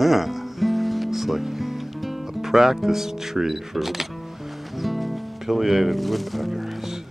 It's like a practice tree for pileated woodpeckers.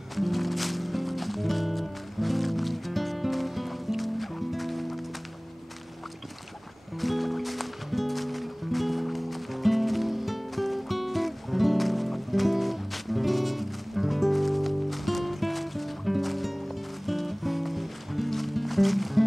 There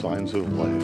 Signs of life.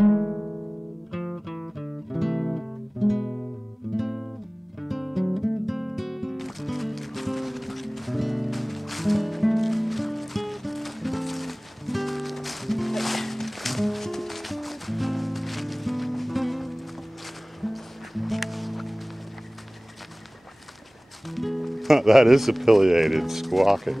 that is a pileated squawking.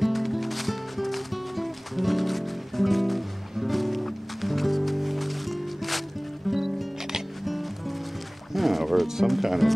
Yeah, we're at some kind of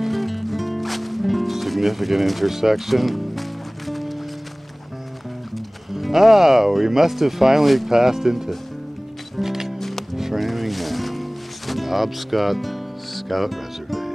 significant intersection. Ah, we must have finally passed into Framingham. It's the Nobscot Scout Reservation.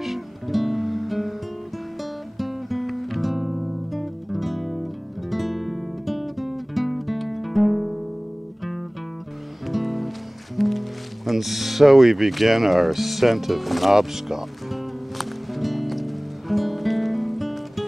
And so we begin our ascent of Nobscot.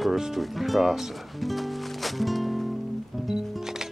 First we cross a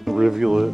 rivulet.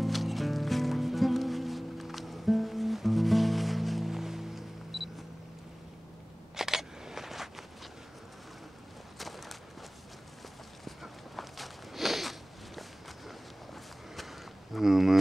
And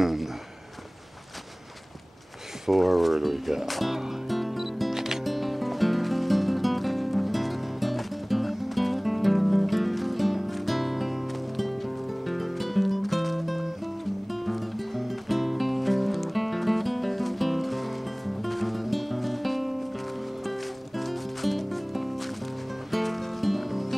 forward we go.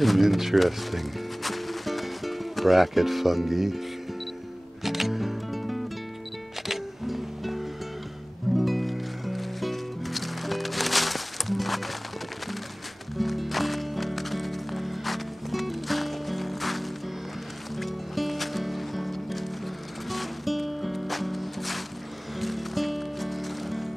An interesting bracket fungi.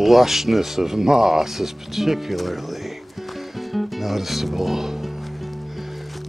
Lushness of moss is particularly noticeable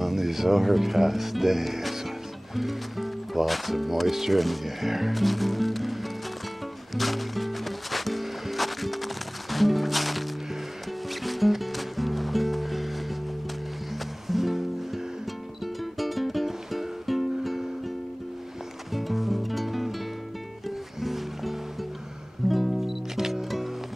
on these overcast days with lots of moisture in the air.